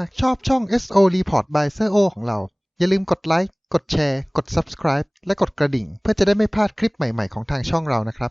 หากชอบช่อง SO Report by s โ o ของเรา อย่าลืมกดไลค์ กดแชร์ กด Subscribe และกดกระดิ่ง เพื่อจะได้ไม่พลาดคลิปใหม่ ๆ ของทางช่องเรานะครับ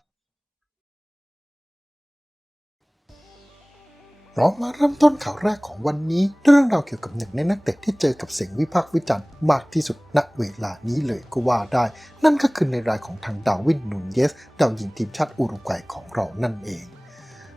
เรามาเริ่มต้นข่าวแรกของวันนี้ด้วยเรื่องราวเกี่ยวกับหนึ่งในนักเตะที่เจอกับเสียงวิพากษ์วิจารณ์มากที่สุดณเวลานี้เลยก็ว่าได้ นั่นก็คือในรายของทางดาวินนูนเยสดาวยิงทีมชาติอุรุกวัยของเรานั่นเอง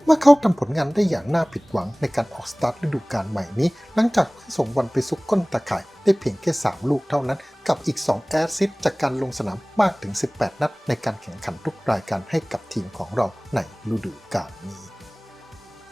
เมื่อเขาทำผลงานได้อย่างน่าผิดหวังในการออกสตาร์ทฤดูกาลใหม่นี้ หลังจากส่งวันไปซุกก้นตะข่ายได้เพียงแค่ 3 ลูกเท่านั้น กับอีก 2 แอสซิสจากการลงสนามมากถึง 18 นัด ในการแข่งขันทุกรายการให้กับทีมของเราในฤดูกาลนี้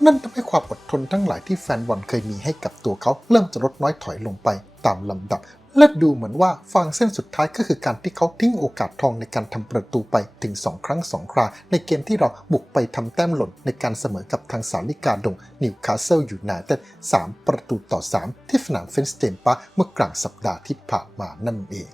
นั่นทำให้ความอดทนทั้งหลายที่แฟนบอลเคยมีให้กับตัวเขาเริ่มจะลดน้อยถอยลงไปตามลำดับ และดูเหมือนว่าฟางเส้นสุดท้ายก็คือการที่เขาทิ้งโอกาสทองในการทำประตูไปถึง 2 ครั้ง 2 ครา ในเกมที่เราบุกไปทำแต้มหล่นในการเสมอกับทางสาลิกาดงนิวคาสเซิลยูไนเต็ด3ประตูต่อ 3 ที่สนามเฟนสเตนปาเมื่อกลางสัปดาห์ที่ผ่านมานั่นเอง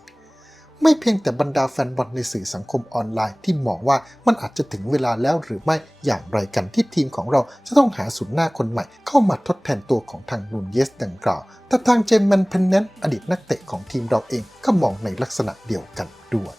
ไม่เพียงแต่บรรดาแฟนบอลในสื่อสังคมออนไลน์ที่มองว่ามันอาจจะถึงเวลาแล้วหรือไม่อย่างไรกันที่ทีมของเราจะต้องหาศูนย์หน้าคนใหม่ เข้ามาทดแทนตัวของทางนูนเยสดังกล่าว แต่ทางเจมส์แมนเพนเนนอดีตนักเตะของทีมเราเองก็มองในลักษณะเดียวกันด้วย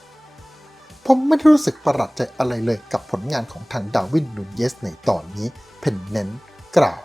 ผมไม่ได้รู้สึกประหลาดใจอะไรเลยกับผลงานของทางดาวินนูนเยสในตอนนี้ เพนเนนกล่าว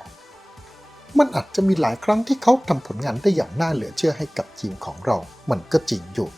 มันอาจจะมีหลายครั้งที่เขาทำผลงานได้อย่างน่าเหลือเชื่อให้กับทีมของเรา มันก็จริงอยู่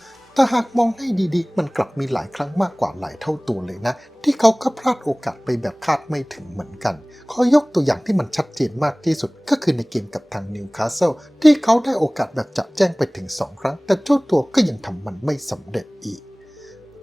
แต่หากมองให้ดีๆ มันกลับมีหลายครั้งมากกว่าหลายเท่าตัวเลยนะ ที่เขาก็พลาดโอกาสไปแบบคาดไม่ถึงเหมือนกัน ขอยกตัวอย่างที่มันชัดเจนมากที่สุดก็คือในเกมกับทางนิวคาสเซิลที่เขาได้โอกาสแบบจะแจ้งไปถึง 2 ครั้ง แต่เจ้าตัวก็ยังทำมันไม่สำเร็จอีก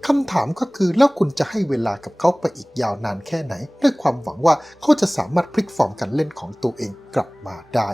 คำถามก็คือแล้วคุณจะให้เวลากับเขาไปอีกยาวนานแค่ไหน ด้วยความหวังว่าเขาจะสามารถพลิกฟอร์มการเล่นของตัวเองกลับมาได้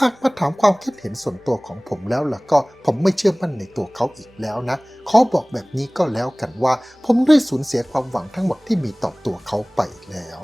หากมาถามความคิดเห็นส่วนตัวของผมแล้วล่ะก็ผมไม่เชื่อมั่นในตัวเขาอีกแล้วนะ ขอบอกแบบนี้ก็แล้วกันว่า ผมได้สูญเสียความหวังทั้งหมดที่มีต่อตัวเขาไปแล้ว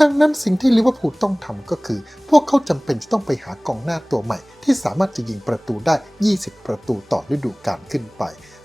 ดังนั้นสิ่งที่ลิเวอร์พูลต้องทำก็คือ พวกเขาจำเป็นจะต้องไปหากองหน้าตัวใหม่ ที่สามารถจะยิงประตูได้ 20 ประตูต่อฤดูกาลขึ้นไป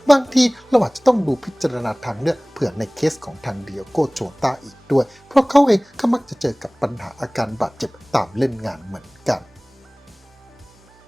บางทีเราอาจจะต้องดูพิจารณาทางเลือกเผื่อในเคสของทางเดียโกโจตาอีกด้วย เพราะเขาเองก็มักจะเจอกับปัญหาอาการบาดเจ็บตามเล่นงานเหมือนกัน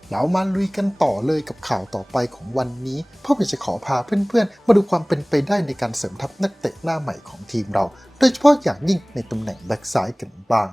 เรามาลุยกันต่อเลยกับข่าวต่อไปของวันนี้เพราะผมจะขอพาเพื่อนๆ มาดูความเป็นไปได้ในการเสริมทัพนักเตะหน้าใหม่ของทีมเรา โดยเฉพาะอย่างยิ่งในตำแหน่งแบ็กซ้ายกันบ้าง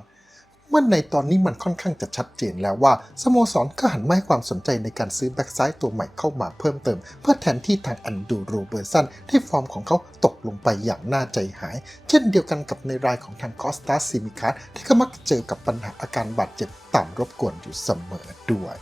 เมื่อในตอนนี้มันค่อนข้างจะชัดเจนแล้วว่าสโมสรก็หันมาให้ความสนใจในการซื้อแบ็กซ้ายตัวใหม่เข้ามาเพิ่มเติม เพื่อแทนที่ทางอันดูโรเบอร์สันที่ฟอร์มของเขาตกลงไปอย่างน่าใจหาย เช่นเดียวกันกับในรายของทางคอสตาซิมิคัสที่ก็มักเจอกับปัญหาอาการบาดเจ็บตามรบกวนอยู่เสมอด้วย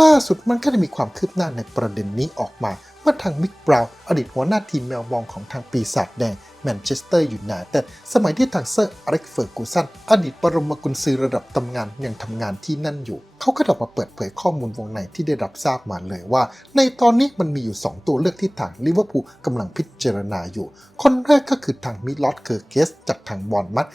ล่าสุดมันก็ได้มีความคืบหน้าในประเด็นนี้ออกมาเมื่อทางมิกบราวน์อดีตหัวหน้าทีมแมวมองของทางปีศาจแดงแมนเชสเตอร์ยูไนเต็ดสมัยที่ทางเซอร์อเล็กเฟอร์กูสันอดีตปรมากุญซือระดับตำงานยังทำงานที่นั่นอยู่ เขาก็ออกมาเปิดเผยข้อมูลวงในที่ได้รับทราบมาเลยว่า ในตอนนี้มันมีอยู่ 2 ตัวเลือกที่ทางลิเวอร์พูลกำลังพิจารณาอยู่ คนแรกก็คือทางมิลอตเคอร์เกสจากทางบอลมัด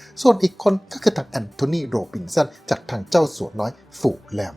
ส่วนอีกคนก็คือทางแอนโทนีโรบินสันจากทางเจ้าสัวน้อยฟูแลม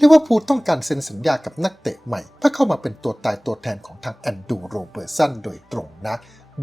ลิเวอร์พูลต้องการเซ็นสัญญากับนักเตะใหม่ เพื่อเข้ามาเป็นตัวตายตัวแทนของทางแอนดูโรเบอร์สันโดยตรงนะ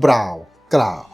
บราวน์กล่าว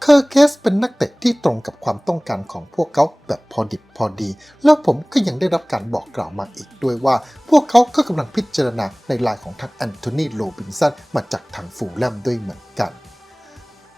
เคอร์เคสเป็นนักเตะที่ตรงกับความต้องการของพวกเขาแบบพอดิบพอดี แล้วผมก็ยังได้รับการบอกกล่าวมาอีกด้วยว่า พวกเขาก็กำลังพิจารณาในลายของทางแอนโทนีโรบินสันมาจากทางฟูลแลมด้วยเหมือนกัน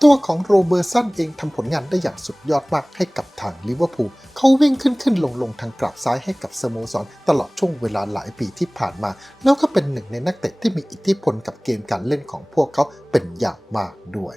ตัวของโรเบอร์สันเองทำผลงานได้อย่างสุดยอดมากให้กับทางลิเวอร์พูลเขาวิ่งขึ้นขึ้นลงลงทางกราบซ้ายให้กับสโมสรตลอดช่วงเวลาหลายปีที่ผ่านมา แล้วก็เป็นหนึ่งในนักเตะที่มีอิทธิพลกับเกมการเล่นของพวกเขาเป็นอย่างมากด้วย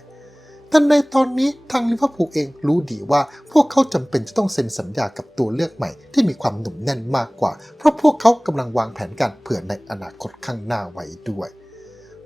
แต่ในตอนนี้ทางลิเวอร์พูลเองรู้ดีว่าพวกเขาจำเป็นจะต้องเซ็นสัญญากับตัวเลือกใหม่ที่มีความหนุ่มแน่นมากกว่า เพราะพวกเขากำลังวางแผนการเผื่อในอนาคตข้างหน้าไว้ด้วย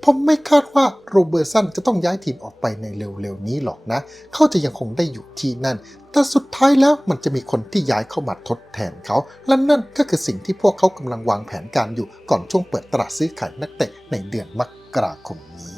ผมไม่คาดว่าโรเบอร์สันจะต้องย้ายทีมออกไปในเร็วๆนี้หรอกนะ เขาจะยังคงได้อยู่ที่นั่น แต่สุดท้ายแล้วมันจะมีคนที่ย้ายเข้ามาทดแทนเขา และนั่นก็คือสิ่งที่พวกเขากำลังวางแผนการอยู่ก่อนช่วงเปิดตลาดซื้อขายนักเตะในเดือนมกราคมนี้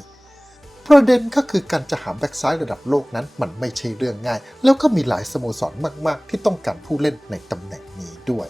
ประเด็นก็คือการจะหาแบ็กซ้ายระดับโลกนั้นมันไม่ใช่เรื่องง่าย แล้วก็มีหลายสโมสรมาก ๆ ที่ต้องการผู้เล่นในตำแหน่งนี้ด้วย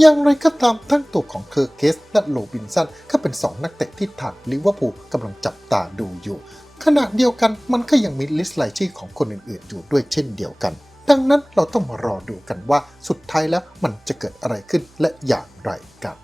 อย่างไรก็ตามทั้งตัวของเคอร์เกสและโรบินสันก็เป็น 2 นักเตะที่ทางลิเวอร์พูลกำลังจับตาดูอยู่ ขณะเดียวกันมันก็ยังมีลิสต์รายชื่อของคนอื่นๆอยู่ด้วยเช่นเดียวกัน ดังนั้นเราต้องมารอดูกันว่าสุดท้ายแล้วมันจะเกิดอะไรขึ้นและอย่างไรกัน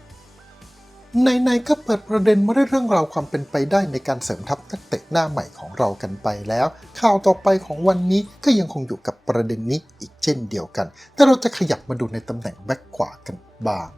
ในๆก็เปิดประเด็นมาด้วยเรื่องราวความเป็นไปได้ในการเสริมทัพนักเตะหน้าใหม่ของเรากันไปแล้ว ข่าวต่อไปของวันนี้ก็ยังคงอยู่กับประเด็นนี้อีกเช่นเดียวกัน แต่เราจะขยับมาดูในตำแหน่งแบ็กขวากันบ้าง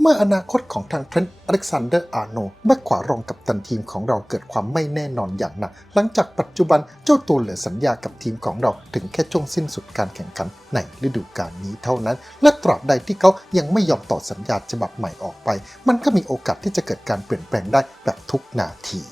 เมื่ออนาคตของทางเทรนต์อเล็กซานเดอร์อาร์โนแบ็คขวารองกับตันทีมของเราเกิดความไม่แน่นอนอย่างหนัก หลังจากปัจจุบันเจ้าตัวเหลือสัญญากับทีมของเราถึงแค่ช่วงสิ้นสุดการแข่งขันในฤดูกาลนี้เท่านั้น และตราบใดที่เขายังไม่ยอมต่อสัญญาฉบับใหม่ออกไป มันก็มีโอกาสที่จะเกิดการเปลี่ยนแปลงได้แบบทุกนาที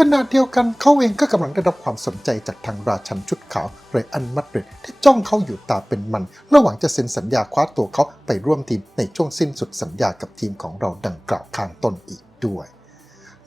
ขณะเดียวกันเขาเองก็กำลังได้รับความสนใจจากทางราชันชุดขาวเรอันมาดริดที่จ้องเขาอยู่ตาเป็นมัน ระหว่างจะเซ็นสัญญาคว้าตัวเขาไปร่วมทีมในช่วงสิ้นสุดสัญญากับทีมของเราดังกล่าวข้างต้นอีกด้วย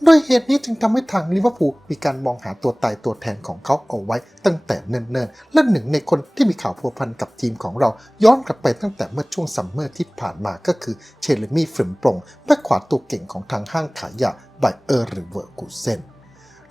โดยเหตุนี้จึงทำให้ทางลิเวอร์พูลมีการมองหาตัวตายตัวแทนของเขาเอาไว้ตั้งแต่เนิ่นๆ และหนึ่งในคนที่มีข่าวพัวพันกับทีมของเรา ย้อนกลับไปตั้งแต่เมื่อช่วงซัมเมอร์ที่ผ่านมาก็คือเชลมี่ฟิมปรงแบ็คขวาตัวเก่งของทางห้างขายยาไบเออร์หรือเวอร์กูเซน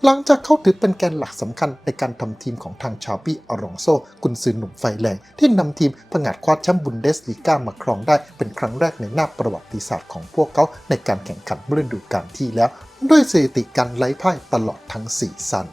หลังจากเขาถือเป็นแกนหลักสำคัญในการทำทีมของทางชาบี้อารองโซกุนซือหนุ่มไฟแรงที่นำทีมผงาดคว้าแชมป์บุนเดสลีกามาครองได้เป็นครั้งแรกในหน้าประวัติศาสตร์ของพวกเขาในการแข่งขันฤดูกาลที่แล้ว ด้วยสถิติการไล่พ่ายตลอดทั้ง4ซัน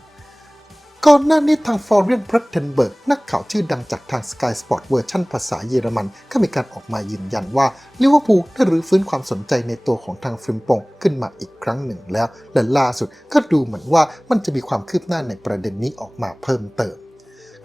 ก่อนหน้านี้ทางฟอร์เรียนพรตเทนเบิร์กนักข่าวชื่อดังจากทาง Sky Sport เวอร์ชั่นภาษาเยอรมัน ก็มีการออกมายืนยันว่าลิเวอร์พูลได้รื้อฟื้นความสนใจในตัวของทางฟิมปงขึ้นมาอีกครั้งหนึ่งแล้ว และล่าสุดก็ดูเหมือนว่ามันจะมีความคืบหน้าในประเด็นนี้ออกมาเพิ่มเติม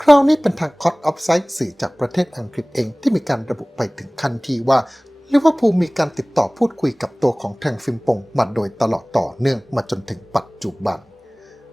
คราวนี้เป็นทางคอตออฟไซด์สื่อจากประเทศอังกฤษเองที่มีการระบุไปถึงขั้นที่ว่าลิเวอร์พูลมีการติดต่อพูดคุยกับตัวของทางฟิมปงมาโดยตลอดต่อเนื่องมาจนถึงปัจจุบัน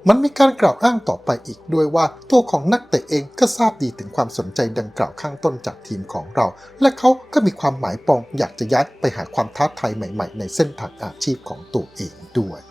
มันมีการกล่าวอ้างต่อไปอีกด้วยว่าตัวของนักเตะเองก็ทราบดีถึงความสนใจดังกล่าวข้างต้นจากทีมของเรา และเขาก็มีความหมายปองอยากจะย้ายไปหาความท้าทายใหม่ ๆ ในเส้นทางอาชีพของตัวเองด้วย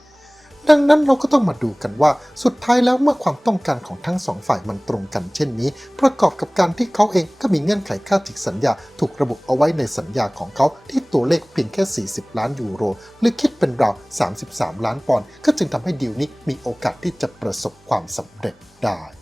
ดังนั้นเราก็ต้องมาดูกันว่าสุดท้ายแล้วเมื่อความต้องการของทั้งสองฝ่ายมันตรงกันเช่นนี้ ประกอบกับการที่เขาเองก็มีเงื่อนไขค่าจิกสัญญาถูกระบุเอาไว้ในสัญญาของเขาที่ตัวเลขเพียงแค่ 40 ล้านยูโร หรือคิดเป็นราว 33 ล้านปอนด์ก็จึงทำให้ดีลนี้มีโอกาสที่จะประสบความสำเร็จได้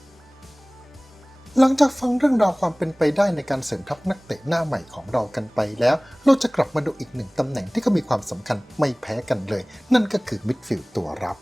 หลังจากฟังเรื่องราวความเป็นไปได้ในการเสริมทัพนักเตะหน้าใหม่ของเรากันไปแล้ว เราจะกลับมาดูอีกหนึ่งตำแหน่งที่ก็มีความสำคัญไม่แพ้กันเลย นั่นก็คือมิดฟิลด์ตัวรับ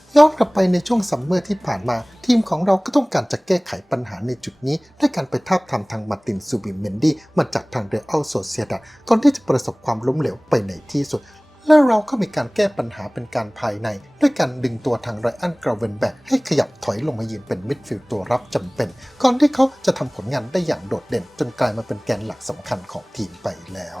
ย้อนกลับไปในช่วงซัมเมอร์ที่ผ่านมา ทีมของเราก็ต้องการจะแก้ไขปัญหาในจุดนี้ ด้วยการไปทาบทามทางมาร์ตินซูบิเมนดี้มาจากทางเรอัลโซเซียดาก่อนที่จะประสบความล้มเหลวไปในที่สุด และเราก็มีการแก้ปัญหาเป็นการภายใน ด้วยการดึงตัวทางไรอันกราเวนแบกให้ขยับถอยลงมายืนเป็นมิดฟิลด์ตัวรับจำเป็น ก่อนที่เขาจะทำผลงานได้อย่างโดดเด่น จนกลายมาเป็นแกนหลักสำคัญของทีมไปแล้ว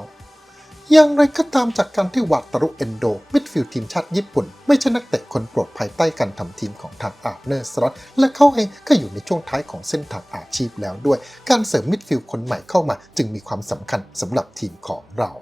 อย่างไรก็ตามจากการที่วาตารุเอนโด มิดฟิลด์ทีมชาติญี่ปุ่น ไม่ใช่นักเตะคนโปรดภายใต้การทำทีมของทางอาร์เนอร์สล็อตและเขาเองก็อยู่ในช่วงท้ายของเส้นทางอาชีพแล้วด้วย การเสริมมิดฟิลด์คนใหม่เข้ามา จึงมีความสำคัญสำหรับทีมของเรา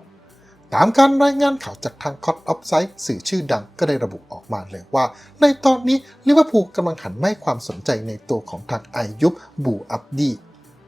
ตามการรายงานข่าวจากทางคอตออฟไซด์สื่อชื่อดังก็ได้ระบุออกมาเลยว่า ในตอนนี้ลิเวอร์พูลกำลังหันไมาให้ความสนใจในตัวของทางอายุบบูอับดี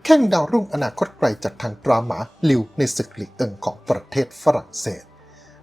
แข้งดาวรุ่งอนาคตไกลจากทางตราหมาลิวในศึกลีกเอิงของประเทศฝรั่งเศส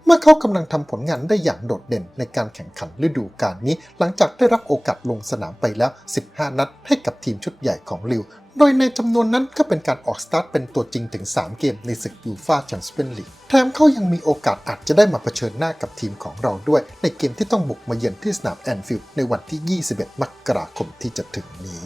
เมื่อเขากำลังทำผลงานได้อย่างโดดเด่นในการแข่งขันฤดูกาลนี้ หลังจากได้รับโอกาสลงสนามไปแล้ว 15 นัดให้กับทีมชุดใหญ่ของลิว โดยในจำนวนนั้นก็เป็นการออกสตาร์ทเป็นตัวจริงถึง 3 เกมในศึกยูฟาแชมเปี้ยนลีกแถมเขายังมีโอกาสอาจจะได้มาเผชิญหน้ากับทีมของเราด้วย ในเกมที่ต้องบุกมาเยือนที่สนามแอนฟิลด์ในวันที่ 21 มกราคมที่จะถึงนี้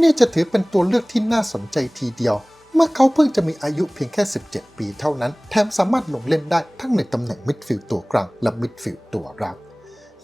นี่จะถือเป็นตัวเลือกที่น่าสนใจทีเดียว เมื่อเขาเพิ่งจะมีอายุเพียงแค่ 17 ปีเท่านั้น แถมสามารถลงเล่นได้ทั้งในตำแหน่งมิดฟิลด์ตัวกลางและมิดฟิลด์ตัวรับ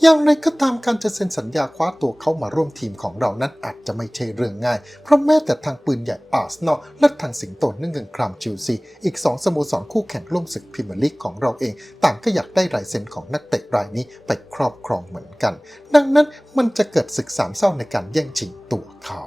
อย่างไรก็ตามการจะเซ็นสัญญาคว้าตัวเขามาร่วมทีมของเรานั้นอาจจะไม่ใช่เรื่องง่าย เพราะแม้แต่ทางปืนใหญ่อาร์เซนอลและทางสิงโตนึ่งเงินครามจิลซี อีก 2 สโมสรคู่แข่งร่วมศึกพรีเมียร์ลีกของเราเอง ต่างก็อยากได้ลายเซ็นของนักเตะรายนี้ไปครอบครองเหมือนกัน ดังนั้นมันจะเกิดศึกสามเศร้าในการแย่งชิงตัวเขา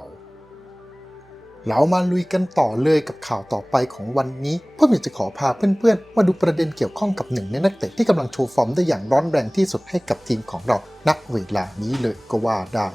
เรามาลุยกันต่อเลยกับข่าวต่อไปของวันนี้เพื่ออยากจะขอพาเพื่อนๆ มาดูประเด็นเกี่ยวข้องกับหนึ่งในนักเตะที่กำลังโชว์ฟอร์มได้อย่างร้อนแรงที่สุดให้กับทีมของเรานักเวลานี้เลยก็ว่าได้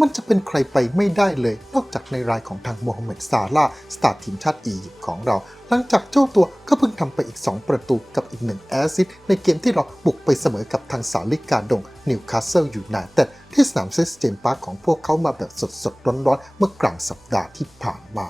มันจะเป็นใครไปไม่ได้เลย นอกจากในรายของทางโมฮัมเหม็ดซาลาสตาร์ทีมชาติอียิปต์ของเรา หลังจากเจ้าตัวก็เพิ่งทำไปอีก 2 ประตูกับอีกหนึ่งแอซิสต์ในเกมที่เราบุกไปเสมอกับทางสาลิกาดงนิวคาสเซิลยูไนเต็ดที่สนามเซสเจมปาร์คของพวกเขามาแบบสดๆร้อนๆเมื่อกลางสัปดาห์ที่ผ่านมา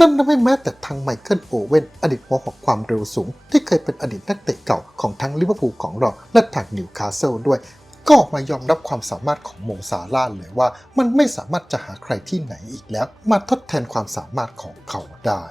นั่นทำให้แม้แต่ทางไมเคิลโอเว่นอดีตหัวหอกความเร็วสูง ที่เคยเป็นอดีตนักเตะเก่าของทั้งลิเวอร์พูลของเราและทางนิวคาสเซิลด้วย ก็ออกมายอมรับความสามารถของโมซาลาเลยว่า มันไม่สามารถจะหาใครที่ไหนอีกแล้ว มาทดแทนความสามารถของเขาได้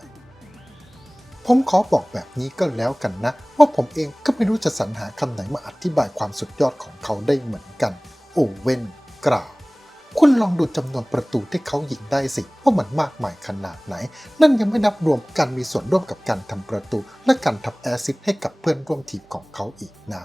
ผมขอบอกแบบนี้ก็แล้วกันนะ ว่าผมเองก็ไม่รู้จะสรรหาคำไหนมาอธิบายความสุดยอดของเขาได้เหมือนกัน โอเว่นกล่าวคุณลองดูจำนวนประตูที่เขายิงได้สิว่ามันมากมายขนาดไหน นั่นยังไม่นับรวมการมีส่วนร่วมกับการทำประตู และการทำแอซิสให้กับเพื่อนร่วมทีมของเขาอีกนะ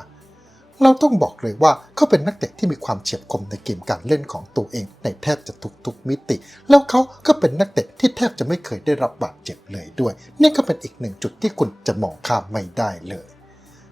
เราต้องบอกเลยว่าเขาเป็นนักเตะที่มีความเฉียบคมในเกมการเล่นของตัวเอง ในแทบจะทุกๆมิติ แล้วเขาก็เป็นนักเตะที่แทบจะไม่เคยได้รับบาดเจ็บเลยด้วย นี่ก็เป็นอีกหนึ่งจุดที่คุณจะมองข้ามไม่ได้เลย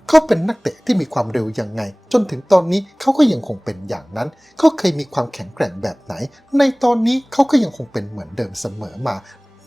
เขาเป็นนักเตะที่มีความเร็วยังไง จนถึงตอนนี้เขาก็ยังคงเป็นอย่างนั้น เขาเคยมีความแข็งแกร่งแบบไหน ในตอนนี้เขาก็ยังคงเป็นเหมือนเดิมเสมอมา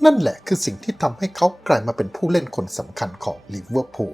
นั่นแหละคือสิ่งที่ทำให้เขากลายมาเป็นผู้เล่นคนสำคัญของลิเวอร์พูล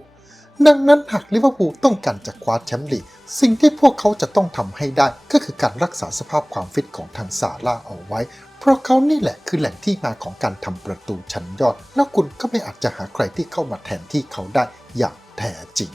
ดังนั้นหากลิเวอร์พูลต้องการจะคว้าแชมป์ลีกสิ่งที่พวกเขาจะต้องทำให้ได้ก็คือการรักษาสภาพความฟิตของทางซาร่าเอาไว้ เพราะเขานี่แหละคือแหล่งที่มาของการทำประตูชั้นยอด แล้วคุณก็ไม่อาจจะหาใครที่เข้ามาแทนที่เขาได้อย่างแท้จริง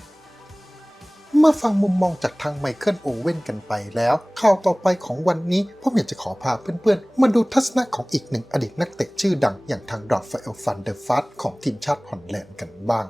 เมื่อฟังมุมมองจากทางไมเคิลโอเว่นกันไปแล้ว ข่าวต่อไปของวันนี้ผมอยากจะขอพาเพื่อนๆ มาดูทัศนะของอีกหนึ่งอดีตนักเตะชื่อดังอย่างทางดราฟเอลฟันเดอร์ฟัตของทีมชาติฮอลแลนด์กันบ้าง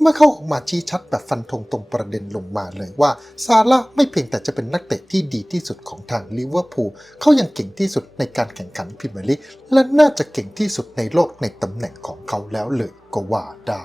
เมื่อเขาออกมาชี้ชัดแบบฟันธงตรงประเด็นลงมาเลยว่าซาร่าไม่เพียงแต่จะเป็นนักเตะที่ดีที่สุดของทางลิเวอร์พูลเขายังเก่งที่สุดในการแข่งขันพรีเมียร์ลีกและน่าจะเก่งที่สุดในโลกในตำแหน่งของเขาแล้วเลยก็ว่าได้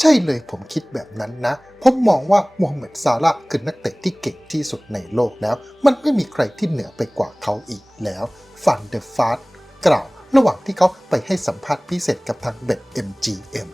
ใช่เลยผมคิดแบบนั้นนะ ผมมองว่ามูฮัมเหม็ดซาร่าคือนักเตะที่เก่งที่สุดในโลกแล้ว มันไม่มีใครที่เหนือไปกว่าเขาอีกแล้ว ฟันเดอร์ฟาสกล่าว ระหว่างที่เขาไปให้สัมภาษณ์พิเศษกับทางเบ็ด MGM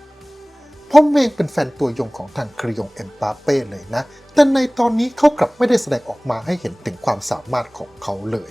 ผมเองเป็นแฟนตัวยงของทางคริยงเอ็มปาเป้เลยนะ แต่ในตอนนี้เขากลับไม่ได้แสดงออกมาให้เห็นถึงความสามารถของเขาเลย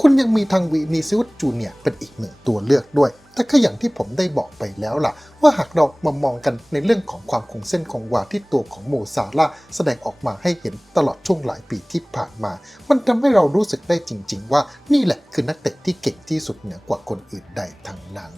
คุณยังมีทางวีนีซิวจูเนียเป็นอีกหนึ่งตัวเลือกด้วย แต่ก็อย่างที่ผมได้บอกไปแล้วล่ะ ว่าหากเรามามองกันในเรื่องของความคงเส้นคงวาที่ตัวของโมซาร่าแสดงออกมาให้เห็นตลอดช่วงหลายปีที่ผ่านมา มันทำให้เรารู้สึกได้จริง ๆ ว่านี่แหละคือนักเตะที่เก่งที่สุดเหนือกว่าคนอื่นใดทั้งนั้น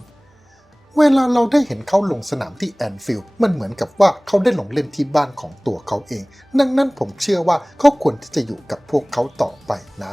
เวลาเราได้เห็นเขาลงสนามที่แอนฟิลด์มันเหมือนกับว่าเขาได้ลงเล่นที่บ้านของตัวเขาเอง ดังนั้นผมเชื่อว่าเขาควรที่จะอยู่กับพวกเขาต่อไปนะ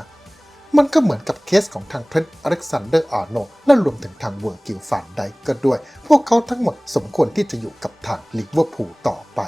มันก็เหมือนกับเคสของทางเทรนต์อเล็กซานเดอร์อาร์โนและรวมถึงทางเวอร์กิลฟานไดก็ด้วย พวกเขาทั้งหมดสมควรที่จะอยู่กับทางลิเวอร์พูลต่อไป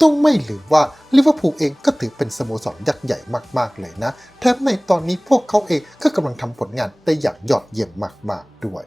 ต้องไม่ลืมว่าลิเวอร์พูลเองก็ถือเป็นสโมสรยักษ์ใหญ่มากๆเลยนะ แถมในตอนนี้พวกเขาเองก็กำลังทำผลงานได้อย่างยอดเยี่ยมมากๆด้วย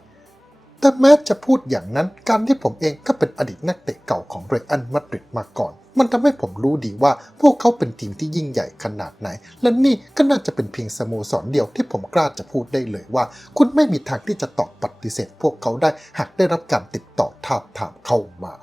แต่แม้จะพูดอย่างนั้นการที่ผมเองก็เป็นอดีตนักเตะเก่าของเรอัลมาดริดมาก่อน มันทำให้ผมรู้ดีว่าพวกเขาเป็นทีมที่ยิ่งใหญ่ขนาดไหน และนี่ก็น่าจะเป็นเพียงสโมสรเดียวที่ผมกล้าจะพูดได้เลยว่า คุณไม่มีทางที่จะตอบปฏิเสธพวกเขาได้หากได้รับการติดต่อทาบทามเข้ามา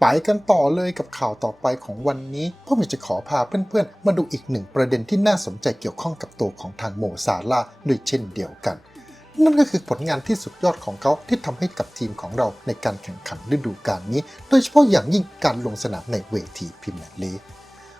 ไปกันต่อเลยกับข่าวต่อไปของวันนี้ผมอยากจะขอพาเพื่อนๆ มาดูอีกหนึ่งประเด็นที่น่าสนใจเกี่ยวข้องกับตัวของทางโมซาร่าด้วยเช่นเดียวกัน นั่นก็คือผลงานที่สุดยอดของเขาที่ทำให้กับทีมของเราในการแข่งขันฤดูกาลนี้ โดยเฉพาะอย่างยิ่งการลงสนามในเวทีพรีเมียร์ลีก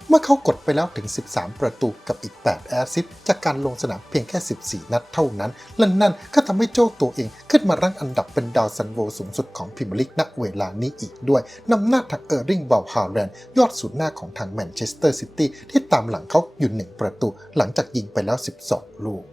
เมื่อเขากดไปแล้วถึง 13 ประตูกับอีก 8 แอสซิสต์จากการลงสนามเพียงแค่ 14 นัดเท่านั้นและนั่นก็ทำให้โจ้ตัวเองขึ้นมารั้งอันดับเป็นดาวซันโวสูงสุดของพรีเมียร์ลีกณเวลานี้อีกด้วยนำหน้าทางเออร์ริงบาลฮาแรนด์ยอดศูนย์หน้าของทางแมนเชสเตอร์ซิตี้ที่ตามหลังเขาอยู่ 1 ประตู หลังจากยิงไปแล้ว 12 ลูก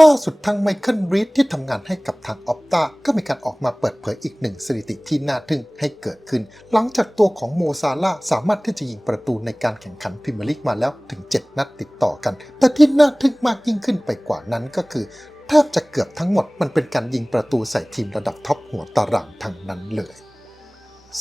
ล่าสุดทางไมเคิลรีดที่ทำงานให้กับทางออปตาก็มีการออกมาเปิดเผยอีกหนึ่งสถิติที่น่าทึ่งให้เกิดขึ้น หลังจากตัวของโมซาร่าสามารถที่จะยิงประตูในการแข่งขันพรีเมียร์ลีกมาแล้วถึง 7 นัดติดต่อกัน แต่ที่น่าทึ่งมากยิ่งขึ้นไปกว่านั้นก็คือแทบจะเกือบทั้งหมดมันเป็นการยิงประตูใส่ทีมระดับท็อปหัวตารางทั้งนั้นเลย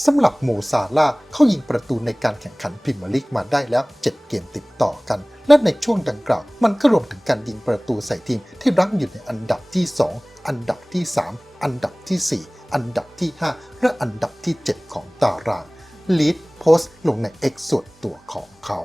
สำหรับโมซาร่าเขายิงประตูในการแข่งขันพรีเมียร์ลีกมาได้แล้ว 7 เกมติดต่อกัน และในช่วงดังกล่าว มันก็รวมถึงการยิงประตูใส่ทีมที่รั้งอยู่ในอันดับที่ 2 อันดับที่ 3 อันดับที่ 4 อันดับที่ 5 และอันดับที่ 7 ของตารางลีดโพสต์ลงใน X ส่วนตัวของเขา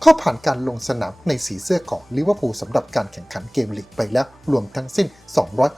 เขาผ่านการลงสนามในสีเสื้อของลิเวอร์พูลสำหรับการแข่งขันเกมลีกไปแล้วรวมทั้งสิ้น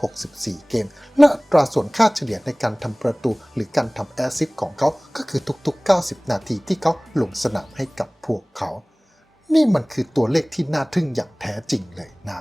264 เกม และอัตราส่วนค่าเฉลี่ยในการทำประตูหรือการทำแอสซิสต์ของเขาก็คือทุกๆ 90 นาทีที่เขาลงสนามให้กับพวกเขา นี่มันคือตัวเลขที่น่าทึ่งอย่างแท้จริงเลยนะ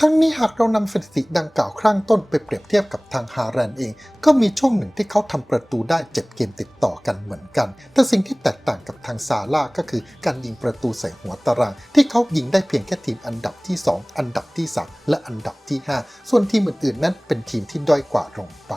ทั้งนี้หากเรานำสถิติดังกล่าวข้งต้นไปเปรียบเทียบกับทางฮาแรนเอง ก็มีช่วงหนึ่งที่เขาทำประตูได้7เกมติดต่อกันเหมือนกัน แต่สิ่งที่แตกต่างกับทางซาร่าก็คือการยิงประตูใส่หัวตาราง ที่เขายิงได้เพียงแค่ทีมอันดับที่ 2 อันดับที่ 3 และอันดับที่ 5 ส่วนทีมอื่นๆนั้นเป็นทีมที่ด้อยกว่าลงไป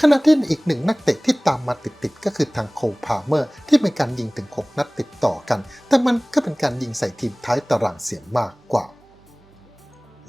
ขณะที่อีกหนึ่งนักเตะที่ตามมาติดๆก็คือทางโคลพาเมอร์ ที่เป็นการยิงถึง 6 นัดติดต่อกัน แต่มันก็เป็นการยิงใส่ทีมท้ายตารางเสียมากกว่า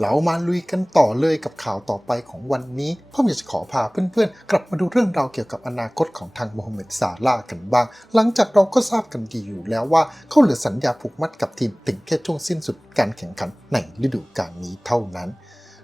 เรามาลุยกันต่อเลยกับข่าวต่อไปของวันนี้ผมอยากจะขอพาเพื่อนๆ กลับมาดูเรื่องราวเกี่ยวกับอนาคตของทางโมฮัมเหม็ดซาลากันบ้าง หลังจากเราก็ทราบกันดีอยู่แล้วว่าเขาเหลือสัญญาผูกมัดกับทีมถึงแค่ช่วงสิ้นสุดการแข่งขันในฤดูกาลนี้เท่านั้น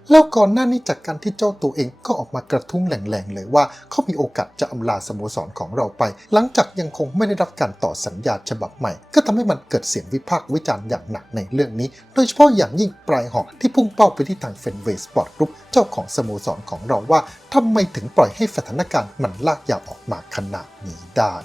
แล้วก่อนหน้านี้จากการที่เจ้าตัวเองก็ออกมากระทุ้งแรงๆเลยว่าเขามีโอกาสจะอำลาสโมสรของเราไป หลังจากยังคงไม่ได้รับการต่อสัญญาฉบับใหม่ ก็ทำให้มันเกิดเสียงวิพากษ์วิจารณ์อย่างหนักในเรื่องนี้ โดยเฉพาะอย่างยิ่งปลายหอกที่พุ่งเป้าไปที่ทางเฟนเวย์สปอร์ตกรุ๊ปเจ้าของสโมสรของเราว่าทำไมถึงปล่อยให้สถานการณ์มันลากยาวออกมาขนาดนี้ได้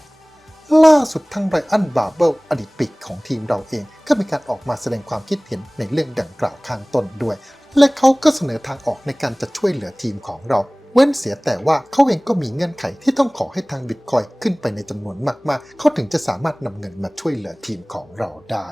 ล่าสุดทางไบรอัน บาเบิลอดีตปีกของทีมเราเอง ก็มีการออกมาแสดงความคิดเห็นในเรื่องดังกล่าวข้างต้นด้วย และเขาก็เสนอทางออกในการจะช่วยเหลือทีมของเรา เว้นเสียแต่ว่าเขาเองก็มีเงื่อนไขที่ต้องขอให้ทางบิตคอยขึ้นไปในจำนวนมากๆ เขาถึงจะสามารถนำเงินมาช่วยเหลือทีมของเราได้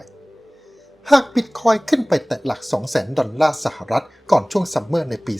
หากบิตคอยขึ้นไปแตะหลัก 200,000 ดอลลาร์สหรัฐ ก่อนช่วงซัมเมอร์ในปี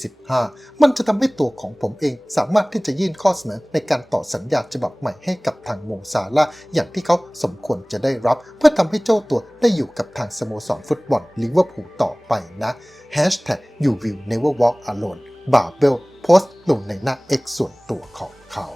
2025 มันจะทำให้ตัวของผมเองสามารถที่จะยื่นข้อเสนอในการต่อสัญญาฉบับใหม่ให้กับทางโมซาลาอย่างที่เขาสมควรจะได้รับ เพื่อทำให้เจ้าตัวได้อยู่กับทางสโมสรฟุตบอลลิเวอร์พูลต่อไปนะ Hashtag you will never walk alone บาเบลโพสต์ลงในหน้า X ส่วนตัวของเขา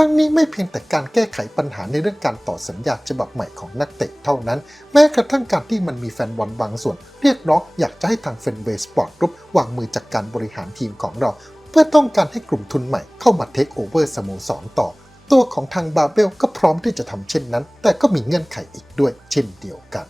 ทั้งนี้ไม่เพียงแต่การแก้ไขปัญหาในเรื่องการต่อสัญญาฉบับใหม่ของนักเตะเท่านั้น แม้กระทั่งการที่มันมีแฟนบอลบางส่วน เรียกร้องอยากจะให้ทางเฟนเวสปอร์ตกรุ๊ปวางมือจากการบริหารทีมของเรา เพื่อต้องการให้กลุ่มทุนใหม่เข้ามาเทคโอเวอร์สโมสรต่อ ตัวของทางบาเบลก็พร้อมที่จะทำเช่นนั้น แต่ก็มีเงื่อนไขอีกด้วยเช่นเดียวกัน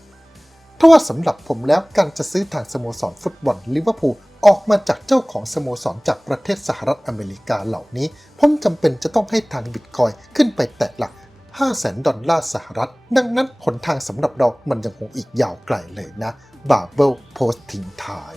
ทว่าสำหรับผมแล้วการจะซื้อทางสโมสรฟุตบอลลิเวอร์พูล ออกมาจากเจ้าของสโมสรจากประเทศสหรัฐอเมริกาเหล่านี้ ผมจำเป็นจะต้องให้ทางบิตคอยขึ้นไปแตะหลัก 5 0 0แสนดอลลาร์สหรัฐ ดังนั้นหนทางสำหรับเรามันยังคงอีกยาวไกลเลยนะ บาเบิลโพสต์ทิ้งท้าย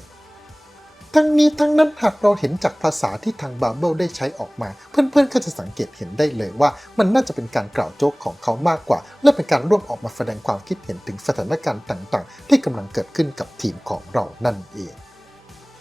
ทั้งนี้ทั้งนั้นหากเราเห็นจากภาษาที่ทางบาเบิลได้ใช้ออกมา เพื่อนๆก็จะสังเกตเห็นได้เลยว่า มันน่าจะเป็นการกล่าวโจกของเขามากกว่า และเป็นการร่วมออกมาแสดงความคิดเห็นถึงสถานการณ์ต่างๆ ที่กำลังเกิดขึ้นกับทีมของเรานั่นเอง